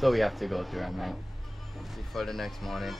So we have to go through at night. Before the next morning.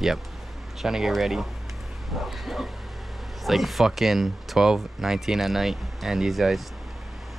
Yep. Trying to get ready. It's like fucking 12, 19 at night. And these guys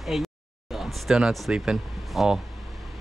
Hey, still not sleeping. Oh.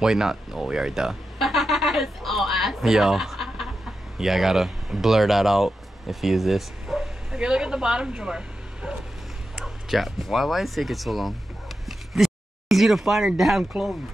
Wait, not. Oh, we are duh. it's all ass. Yo. Yeah, I gotta blur that out if you use this. Okay, look at the bottom drawer. Jap. Why, why is it taking so long? Easy to find her damn clothes.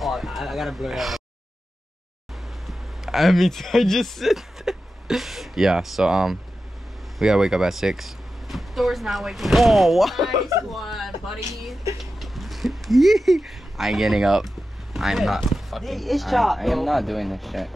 Oh, I, I gotta blur that. out. I mean, I just said that. Yeah, so, um, we gotta wake up at 6. Door's not waking up. Oh, wow. Nice one, buddy. I ain't getting up. I'm not fucking. Hey, it's I, I am not doing this shit.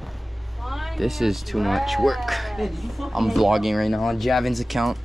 Fine. This is too much work. Hey, did you fucking I'm vlogging right now on Javin's account,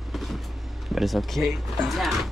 but it's okay. Yeah.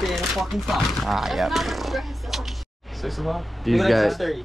Stay in the fucking top. Ah, That's yeah. not what dress. That's what Six o'clock? These guys, 6:30.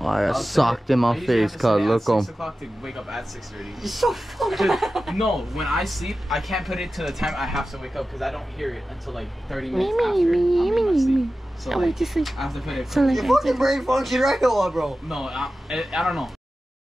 oh, I got socked in my I usually have face, cause sleep at look Six on. o'clock to wake up at six thirty. You're so fucking. no, when I sleep, I can't put it to the time I have to wake up because I don't hear it until like 30 minutes after I'm in my sleep. So like, I have to put it. Your fucking brain function right now, bro. no, I, I, I don't know.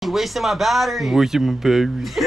You wasting my battery. Where's my baby?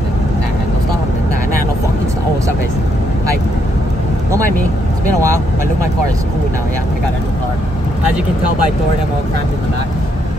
Nah, no stop. Nah, nah, no fucking stop. Oh, what's up, guys? Hi. Don't mind me. It's been a while. My look, my car is cool now. Yeah, I got a new car. As you can tell by Thor, I'm all cramped in the back.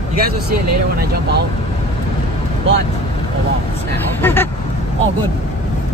You guys will see it later when I jump out. But, hold on, snap. all good.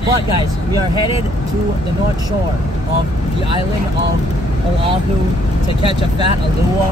But guys, we are headed to the north shore of the island of Oahu to catch a fat ulua.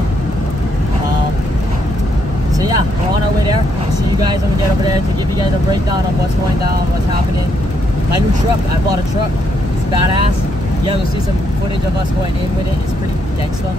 Um, so yeah, we're on our way there. I'll see you guys when we get over there to give you guys a breakdown on what's going down, what's happening. My new truck, I bought a truck. It's badass. Yeah, you'll see some footage of us going in with it. It's pretty gangsta.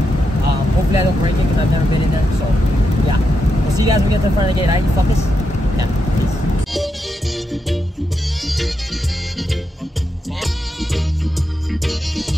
Um, hopefully I don't break it because I've never been in there. So yeah, we'll see you guys when we get to the front of the gate. Alright, you fuckers? Yeah, peace.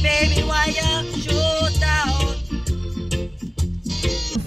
Baby, why you shoot down?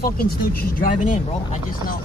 Fucking still just driving in, bro. I just know.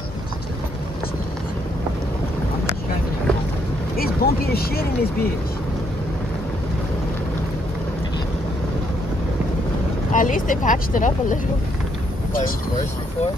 I'm just driving in. It's bumpy as shit in this bitch. At least they patched it up a little. worse before?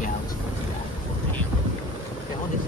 Yeah, it was fucking bad. Damn. Okay, hold this.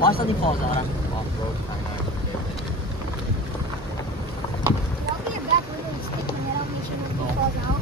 Basta di cosa ora. I'll be back with it and stick my head out, make sure nothing falls out.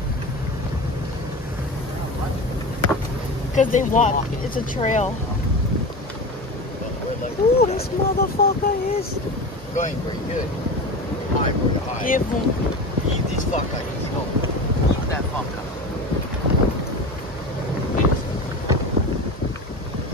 Because they walk. It's a trail. This motherfucker is. Going pretty good. High, pretty high. Give him. Eat these fuckers. Go. Eat that fucker.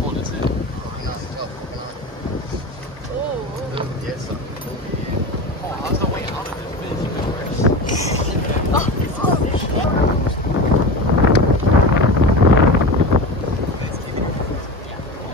Hold it in. Oh. Get some. Oh, how's the way out of this bitch even worse?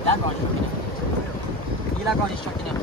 That Ronnie's trucking him. You like Ronnie's trucking him.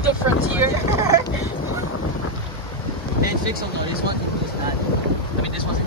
Different here. They fix him though. This one is bad. I mean, this wasn't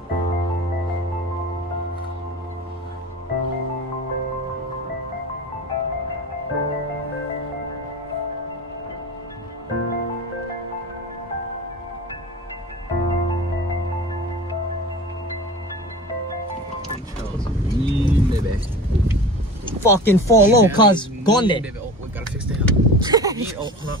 fucking fall yeah, low, cuz. Gone then. Baby. Oh, we gotta fix the hill. mean, oh, hold up.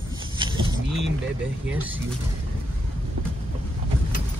Mean baby, yes you.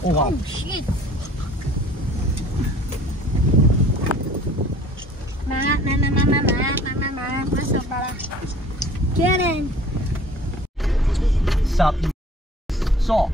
Oh wow. Oh, shit. Ma, ma, ma, ma, ma, ma, ma, ma, What's up, brother? Get in. Sup, So,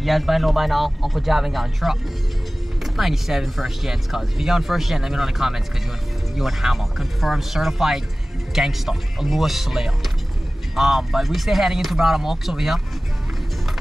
you guys might know by now, Uncle Javin got in truck. 97 first gen, cuz. If you got on first gen, let me know in the comments, cuz you went you and Hammer. Confirmed certified gangster, a Lewis Slayer. Um, but we stay heading into Brother over here.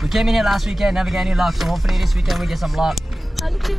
We came in here last weekend, never got any luck, so hopefully this weekend we get some luck.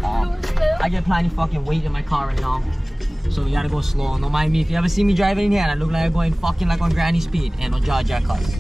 Um, I get plenty fucking weight in my car right now. So we gotta go slow. Don't mind me. If you ever see me driving in here and I look like I'm going fucking like on granny speed, and no judge that cuz.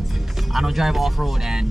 I don't drive off-road and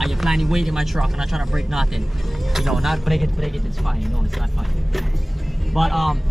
I get plenty weight in my truck and I try to break nothing. You know, not break it, break it, it's fine. You know, it's not fine. But um,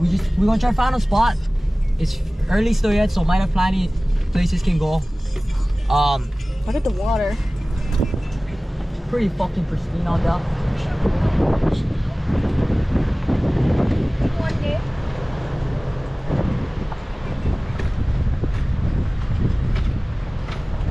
we just we're gonna try to find a spot. It's early still yet, so might have plenty places can go. Um, Look at the water. pretty fucking pristine out there. One day.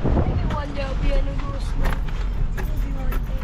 Maybe one day I'll be in a little snow. Maybe one day.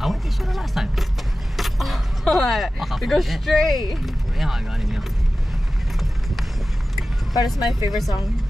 I went this shooter last time. To go straight. Yeah, I got him. Yeah. But it's my favorite song.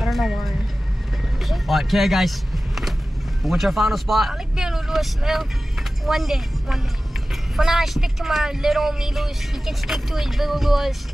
I don't know why. Alright, okay, guys. What's your final I spot? like being a little snail. One day, one day. For now, I stick to my little me Lewis. He can stick to his big Lewis.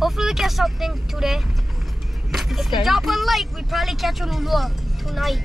Hopefully, we catch something today. If we Okay. drop one like, we probably catch a lure uh, tonight.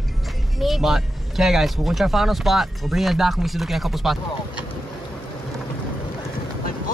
Maybe. But okay, guys. What's our final spot? We'll bring you guys back when we see looking at a couple spots.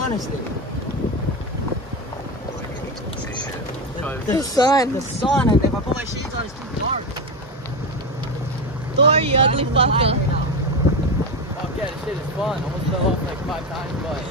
Like honestly. The sun. The sun, and if I put my shades on, it's too dark. Thor, you ugly fucker. Oh, yeah, this shit is fun. I almost fell off like five times, but.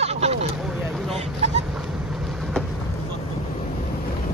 oh, oh, yeah, you know.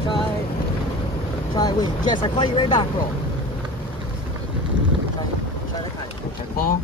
Try. Try. Wait, Jess, I call you right back, bro. Try. Try to kind of. Okay, call.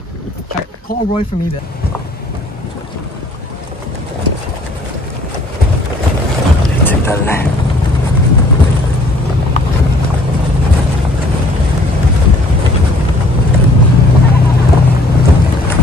Try, call Roy for me then. That.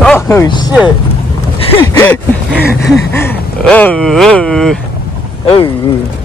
Oh shit! oh, oh, oh.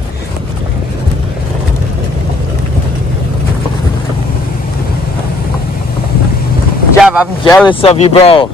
Jav, I'm jealous of you, bro.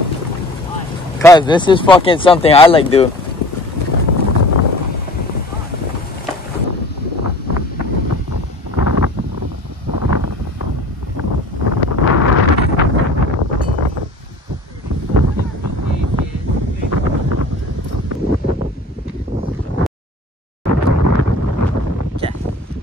Cause this is fucking something I like do.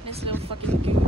This little fucking goo.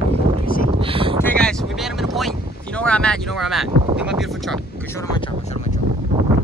Okay, guys, we made him in a point. If you know where I'm at, you know where I'm at. Look at my beautiful truck. Go show them my truck. I'll show them my truck.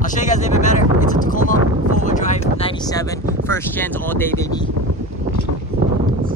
I'll show you guys a little bit better. It's a Tacoma four-wheel drive, 97, first gens all day, baby.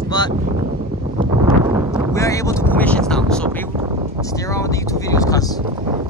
But we are able to put missions now, so we stay around with the YouTube videos, cause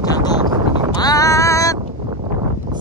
got a dog. What?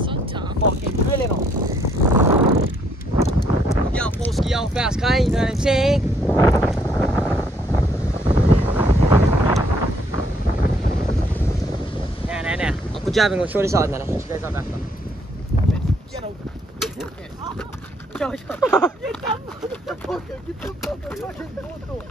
So tough. Fucking drilling on. Young Polski, young fast kind, you know what I'm saying? Nah, nah, nah. Uncle Javin gonna show this out, nah, nah. You guys are back up. Get out. Show, show. Get that motherfucker, get the motherfucking photo.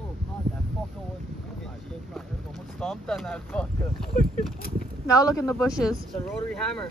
Oh god, that fucker was moving. Shit, almost stomped on that fucker. Now look in the bushes. It's a rotary hammer.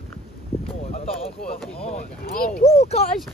Oh, I thought Uncle was on. Me too, cuz.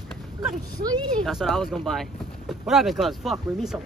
I'm. That's what I was gonna buy. What happened, cuz? Fuck, we missed some.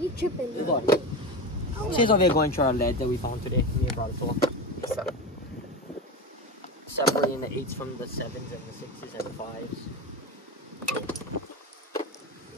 You tripping, Move man. on. She's over oh, here going through our lead that we found today. Me and brother Thor. Separating the eights from the sevens and the sixes and the fives.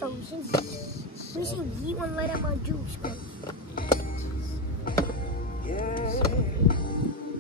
Oh, since, since you eat one, let out my juice, man.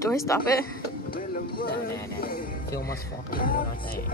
Do I stop it? Nah, nah, nah. Feel must fucking do our thing.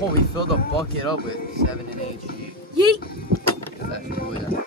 Oh, we filled the bucket up with 7 and 8 G. Yeet.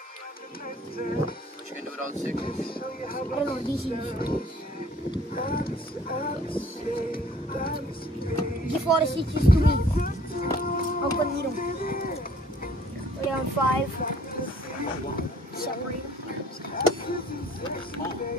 You gonna do with without sixes. I don't know, this is. Give all the sixes to me. I'm gonna need them. We're on five. Separate 'em.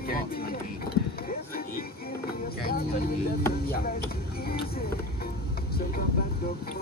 Guaranteed an eight. Guaranteed an eight. Yeah.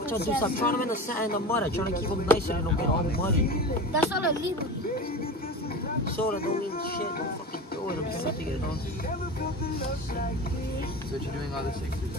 So dude, stop trying them in the sand in the mud. I'm trying to keep them nice so they don't get all muddy. That's all illegal. Soda don't mean shit. Don't fucking do it. I'm trying to get it on. So what you doing all the sixes?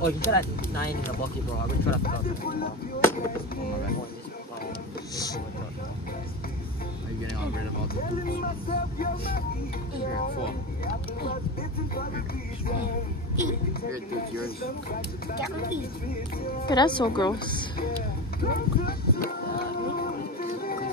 Oh, you can try that nine in the bucket, bro. I'm gonna try to figure out that tomorrow. Oh, my bad. Are you getting all rid of all the Here, four. Here, dude, yours. Get me. Yeah, that's so gross. These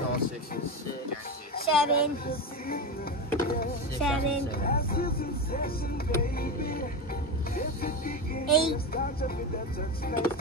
all sixes. Guaranteed. Seven. Six, Seven. Eight.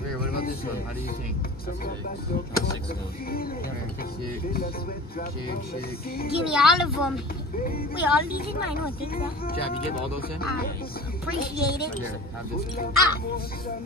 Here, what about this one? How do you think? Six. Oh, six now. Six. Six, six. Give me all of them. Wait, all these in mine. What? Take that. Jab, you give all those in? I appreciate it. Here, have this. Ah.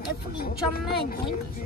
If we jump in, think.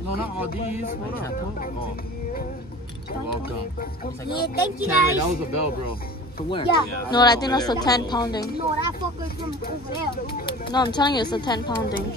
No, not all these. Hold on. Oh. Welcome. Yeah, thank you Tammy, that was a bell, bro. From where? Yeah. No, I think that's a 10 pounding. No, that fucker's from over there. No, I'm telling you, it's a 10 pounding.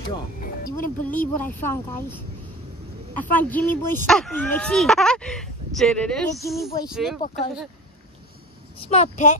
You wouldn't believe what I found, guys. I found Jimmy Boy slipper. You see? Jade, it Yeah. Jimmy Boy slipper, cause it's my pet.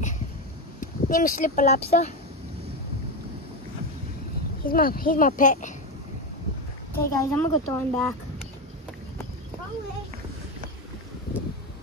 Name is Slipper Lobster. He's my he's my pet. Okay, guys, I'm gonna go throw him back.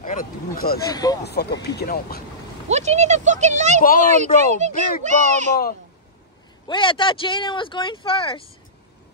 I gotta do cuz. The fuck up peeking out. What you need the fucking light Bomb, bro. Big bomber. Uh. Wait, I thought Jaden was going first.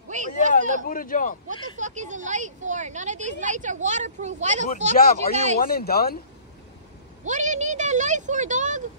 Wait, oh, Yeah, what, let the, Buddha jump. what the fuck is a light for? None of these lights are waterproof. Why the Good fuck job. did you Are guys... you one and done? What do you need that light for, dog?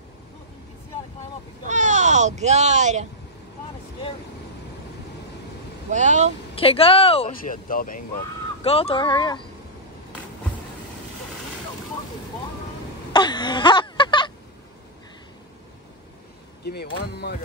Oh, oh God. Well, Okay, go. Actually, a dub angle. Go, Thor, hurry up. Give me one more.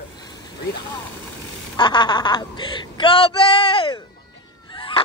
go, babe.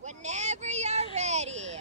whenever you're ready.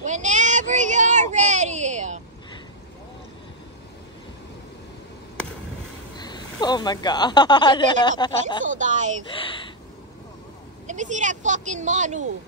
Whenever you're ready. Oh my god. Like a pencil dive. Let me see that fucking Manu.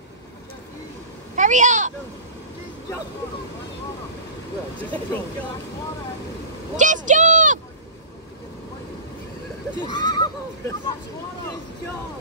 Hurry up. Just jump. Just jump!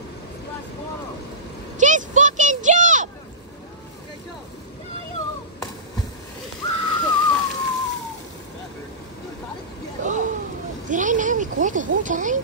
Just fucking jump. Did I not record the whole time?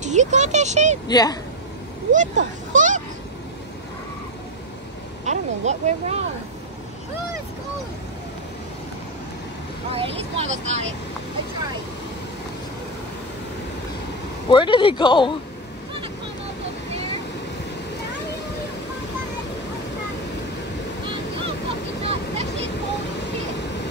Do you got that shit? yeah. What the fuck? I don't know what went wrong. Oh, it's cold. Alright, at least one of us got it. Let's try. Where did he go?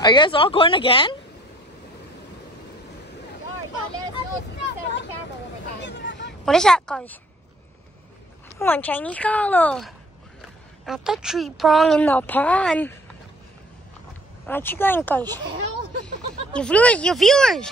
Are you guys all going there? Um, What is that, guys? One Chinese color. Not the tree prong in the pond. Aren't you going, guys? Hell? Your viewers, your viewers.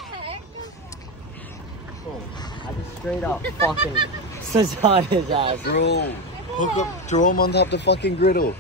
I just straight up fucking Cesar his ass. Bro, hook up, throw him on top the fucking griddle.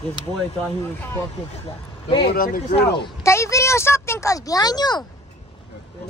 This boy thought he was fucking slap. Throw Hey, it on the this griddle. Tell your video something, cause behind you. Hey,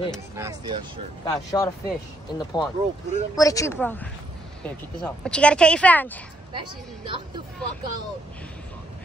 look. Nasty ass shirt. guys, shot a fish in the pond. Bro, put it on With a tree prong. Here, check this out. What you gotta tell your fans? That shit knocked the fuck out.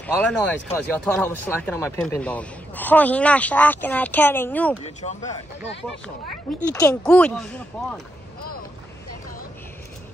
All I know is cause y'all thought I was slacking on my pimping dog. Oh, he not slacking, I'm telling you. You ain't back. No, fuck no. We eating good. Oh, in a pond. Oh.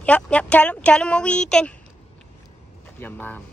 Yep, yep, tell him, tell him what we eating. Your mom.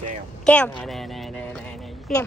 Damn. Damn. Nah, nah,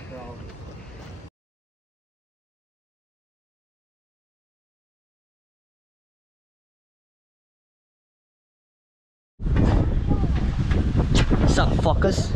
fuckers.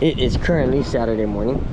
It is currently Saturday morning.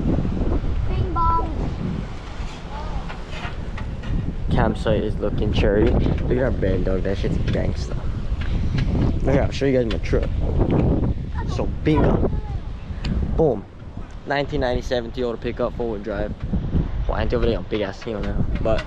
Campsite is looking cherry. Look at our bed, dog. That shit's gangsta. Okay, I'll show you guys my truck. So bingo. Boom. 1997 Toyota pickup, four-wheel drive. Well, I ain't over there, big ass you now. But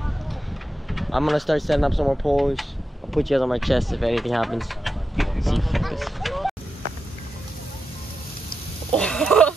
I'm gonna start setting up some more poles. I'll put you guys on my chest if anything happens. See fuckers.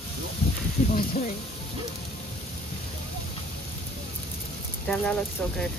Damn, that looks so good.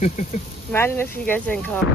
Imagine if you guys didn't come.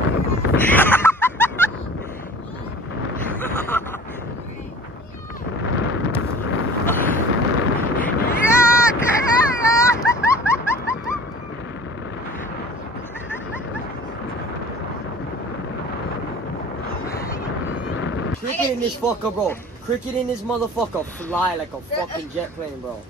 In this fucker, bro. Cricket in this motherfucker fly like a fucking jet plane, bro.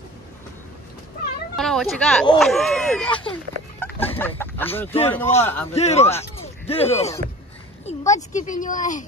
I don't know what you got. I'm gonna throw it in the water. I'm gonna Get throw it him. Get him. He mud skipping your ass.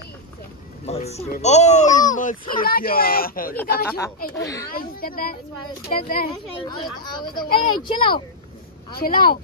Oh, he must He got you. eh? He got you. Hey, hey, hey, step back. Step back. Hey, hey, chill out. Chill out.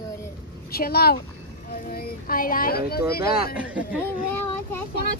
Chill out. Alright, I'm gonna throw it back.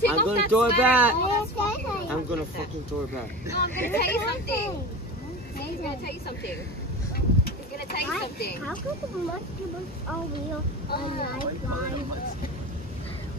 I'm gonna throw it back. I'm gonna fucking throw it back. No, I'm gonna tell you something. He's gonna tell you something. He's gonna tell you something. How could the mushrooms are real and uh, lifeline?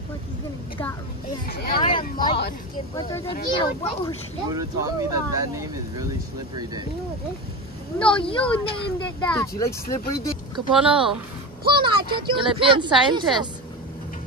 What is gonna got Yeah, it's odd. What are the deal? What was You would have told me that that name is really Slippery Dick. No, you named it that. Dude, you like slippery dick? Kapono, Hold on, I touch you you're in like crab. being scientist.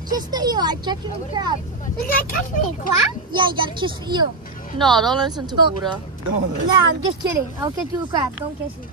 Kiss the ear. I touch you in crab. You gotta catch me in crab? Yeah, you gotta kiss the ear. No, don't listen to Go. Buddha. Nah, I'm just kidding. I'll catch you a crab. Don't kiss it.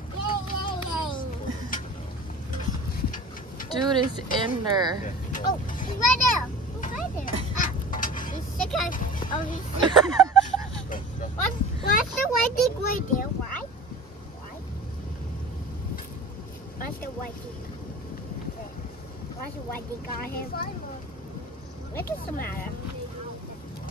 Dude is in there. Oh, he's right there. He's right there. Ah, he's sick oh, he's sick. What's, what's the white thing right there? Why? Why? What's the white thing? What's the white thing on him? What is the matter?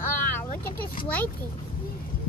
Ah, look at this white thing.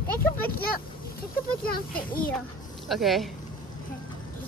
Take a picture. Take a picture of the ear. Okay.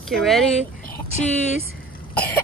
Get ready? Cheese.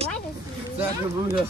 Why does he Sakabuda.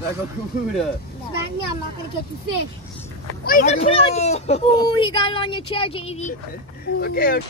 Sakabuda. Smack me, I'm not gonna catch you fish. Oh, you gonna put it on your, oh, he got it on your chair, JD. Okay, okay.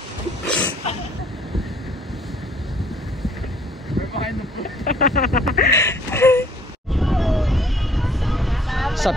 Sup?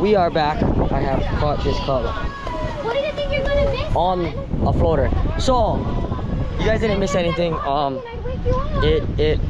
We are back. I have caught this club What do you think you're gonna miss? on a floater. So, you guys didn't miss anything. Um, it it.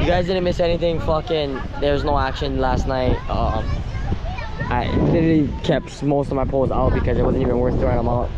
You guys didn't miss anything. Fucking, there was no action last night. Um, I literally kept most of my poles out because it wasn't even worth throwing them out.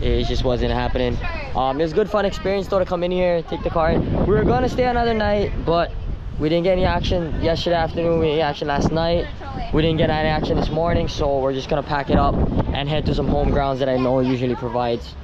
It just wasn't happening. Um, it was a good fun experience though to come in here, take the car. We were gonna stay another night, but we didn't get any action yesterday afternoon. We had action last night. We didn't get any action this morning, so we're just gonna pack it up and head to some home grounds that I know usually provides.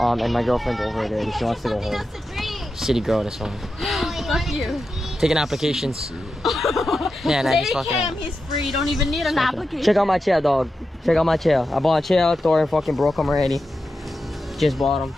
Um, and my girlfriend's over there. She wants to go home. City girl this one. Fuck you. Taking applications. Man, I just fucking. he's free. Don't even need an Check out my chair, dog. Check out my chair. I bought a chair. Thor fucking broke them already. Just bought them.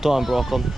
Thor broke them.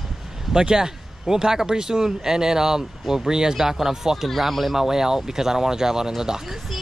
But yeah, we'll pack up pretty soon, and then um, we'll bring you guys back when I'm fucking rambling my way out because I don't want to drive out in the dock. Lucy,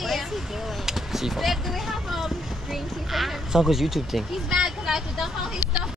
See, fuck. Babe, do we have um drinks here for him? It's Uncle's YouTube thing. He's mad because I had to dump all his stuff.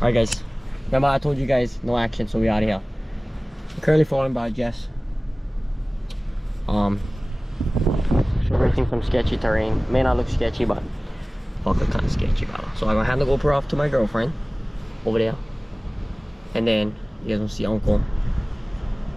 Alright, guys. Remember, I told you guys no action, so we out of here. I'm currently falling by Jess. Um, traversing some sketchy terrain. May not look sketchy, but fucking kind of sketchy, brother. So I'm gonna hand the GoPro off to my girlfriend over there, and then you guys will see Uncle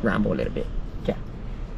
ramble a little bit. Yeah.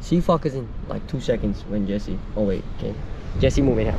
See fuckers in like two seconds when Jesse. Oh wait, okay. Jesse moving here.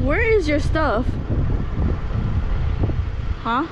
Where is your stuff? Huh?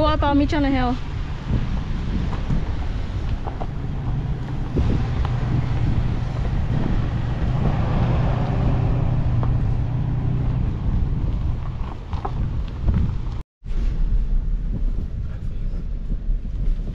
Go up, I'll meet you on the hill.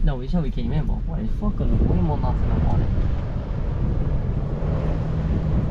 No, we said we came in, but what is fucking way more nuts in the water?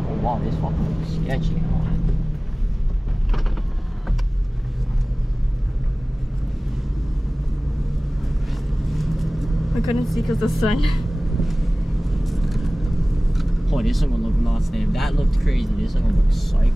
Oh wow, this fucking looks sketchy. I couldn't see because the sun. Oh, this one gonna look nuts. That looked crazy. This one gonna psycho.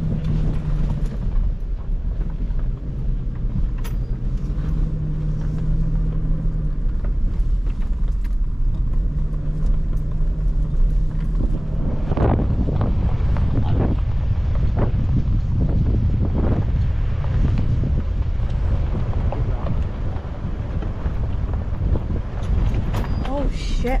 Oh shit.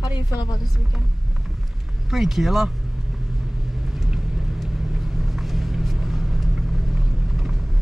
How do you feel about this weekend? Killer.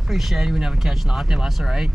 Pretty shady we never catch nothing, that's alright.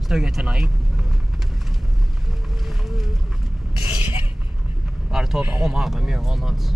Still get tonight. I'd have told oh my, my mirror all nuts.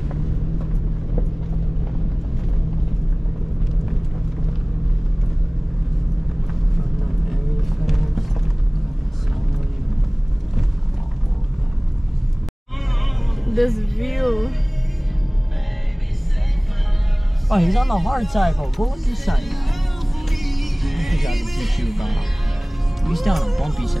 Oh, he's on the hard side, bro. Go with this side. I think I can teach you about it. On a bumpy side.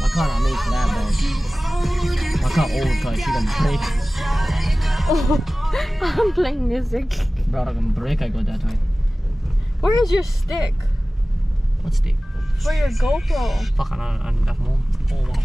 My car not made for that, bro. My car old car, she gonna break. Oh, I'm playing music. Bro, I can break, I go that way. Where is your stick? What's the? For your GoPro. Fucking, I, I'm back home. Oh, wow.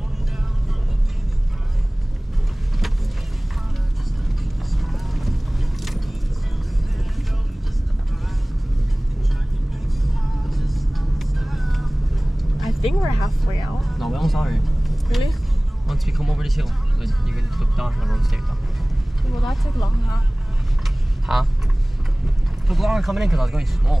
Longer coming in because I was going slow.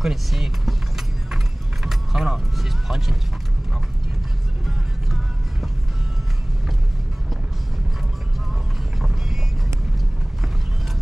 Couldn't see. Coming on, she's punching this fucking mouth.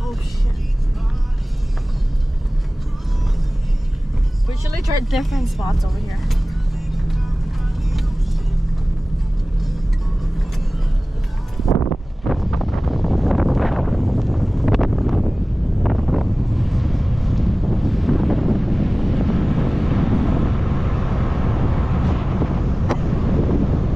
Oh shit. We should try different spots over here.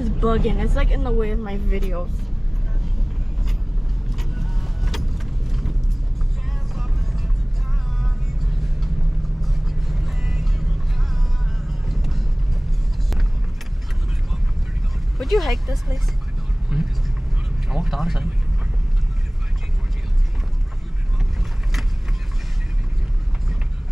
Is bugging. It's like in the way of my videos. Would you hike this place? Mm-hmm. I walked on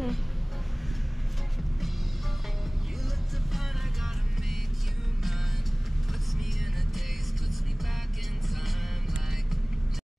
son.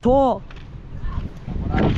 Tour.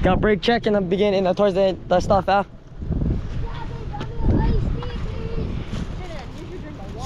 Got brake check in the beginning, uh, towards the, the stuff, ah.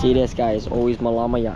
See this guy is always malama ya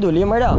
Du limmer da.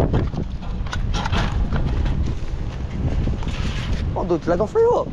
Oh, dude, talaga free up.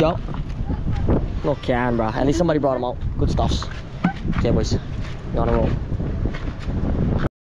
Yup. No can, bro. At least somebody brought him out. Good stuffs. Okay, boys. You on a roll.